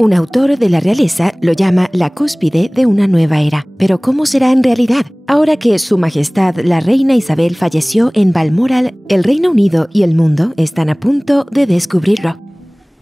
Un autor de la realeza lo llama la cúspide de una nueva era. Pero ¿cómo será en realidad? Ahora que Su Majestad la Reina Isabel falleció en Balmoral, el Reino Unido y el mundo están a punto de descubrirlo.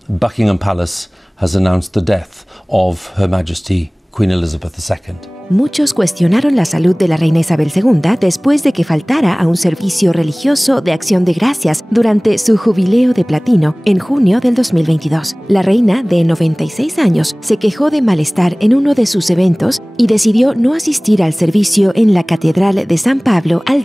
Buckingham Palace has announced the death of Her Majesty Queen Elizabeth II. Muchos cuestionaron la salud de la reina Isabel II después de que faltara a un servicio religioso de acción de gracias durante su jubileo de platino en junio del 2022. La reina, de 96 años, se quejó de malestar en uno de sus eventos y decidió no asistir al servicio en la Catedral de San Pablo al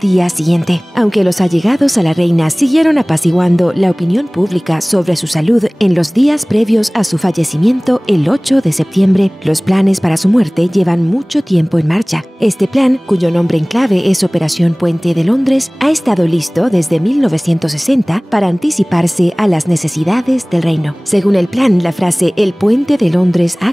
día siguiente. Aunque los allegados a la reina siguieron apaciguando la opinión pública sobre su salud en los días previos a su fallecimiento el 8 de septiembre, los planes para su muerte llevan mucho tiempo en marcha. Este plan, cuyo nombre en clave es Operación Puente de Londres, ha estado listo desde 1960 para anticiparse a las necesidades del reino. Según el plan, la frase El Puente de Londres ha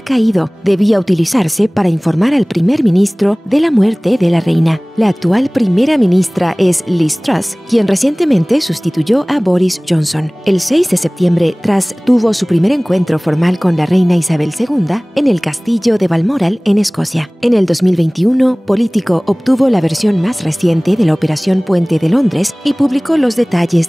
caído debía utilizarse para informar al primer ministro de la muerte de la reina. La actual primera ministra es Liz Truss, quien recientemente sustituyó a Boris Johnson. El 6 de septiembre, Truss tuvo su primer encuentro formal con la reina Isabel II en el castillo de Balmoral, en Escocia. En el 2021, Político obtuvo la versión más reciente de la Operación Puente de Londres y publicó los detalles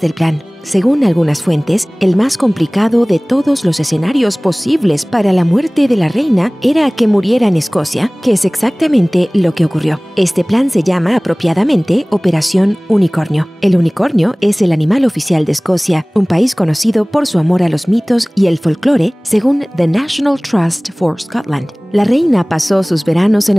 del plan. Según algunas fuentes, el más complicado de todos los escenarios posibles para la muerte de la reina era que muriera en Escocia, que es exactamente lo que ocurrió. Este plan se llama apropiadamente Operación Unicornio. El unicornio es el animal oficial de Escocia, un país conocido por su amor a los mitos y el folclore, según The National Trust for Scotland. La reina pasó sus veranos en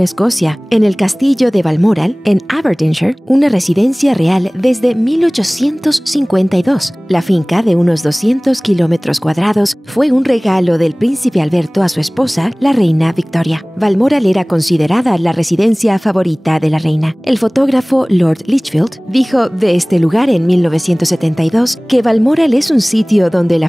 Escocia, en el castillo de Balmoral, en Aberdeenshire, una residencia real desde 1852. La finca de unos 200 kilómetros cuadrados fue un regalo del príncipe Alberto a su esposa, la reina Victoria. Balmoral era considerada la residencia favorita de la reina. El fotógrafo Lord Lichfield dijo de este lugar en 1972 que Balmoral es un sitio donde la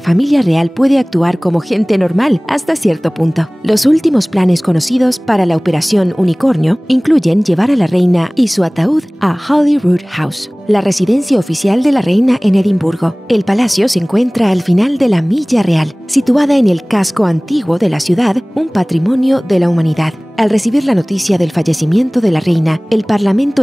familia real puede actuar como gente normal hasta cierto punto. Los últimos planes conocidos para la operación Unicornio incluyen llevar a la reina y su ataúd a Holyrood House, la residencia oficial de la reina en Edimburgo. El palacio se encuentra al final de la Milla Real, situada en el casco antiguo de la ciudad, un patrimonio de la humanidad. Al recibir la noticia del fallecimiento de la reina, el Parlamento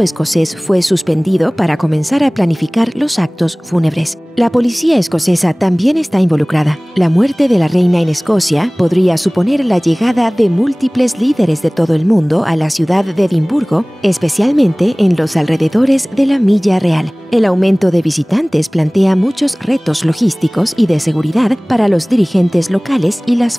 escocés fue suspendido para comenzar a planificar los actos fúnebres. La policía escocesa también está involucrada. La muerte de la reina en Escocia podría suponer la llegada de múltiples líderes de todo el mundo a la ciudad de Edimburgo, especialmente en los alrededores de la Milla Real. El aumento de visitantes plantea muchos retos logísticos y de seguridad para los dirigentes locales y las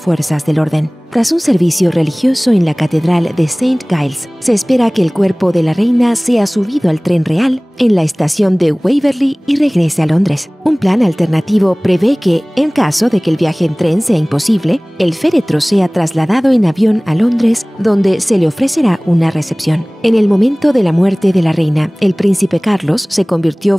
fuerzas del orden. Tras un servicio religioso en la Catedral de St. Giles, se espera que el cuerpo de la reina sea subido al tren real en la estación de Waverley y regrese a Londres. Un plan alternativo prevé que, en caso de que el viaje en tren sea imposible, el féretro sea trasladado en avión a Londres, donde se le ofrecerá una recepción. En el momento de la muerte de la reina, el príncipe Carlos se convirtió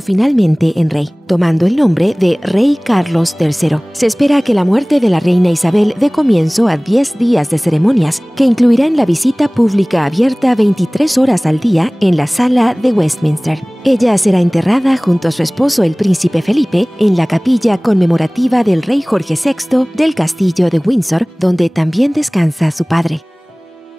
finalmente en rey, tomando el nombre de Rey Carlos III. Se espera que la muerte de la reina Isabel dé comienzo a 10 días de ceremonias, que incluirán la visita pública abierta 23 horas al día en la sala de Westminster. Ella será enterrada junto a su esposo el príncipe Felipe en la capilla conmemorativa del rey Jorge VI del castillo de Windsor, donde también descansa su padre.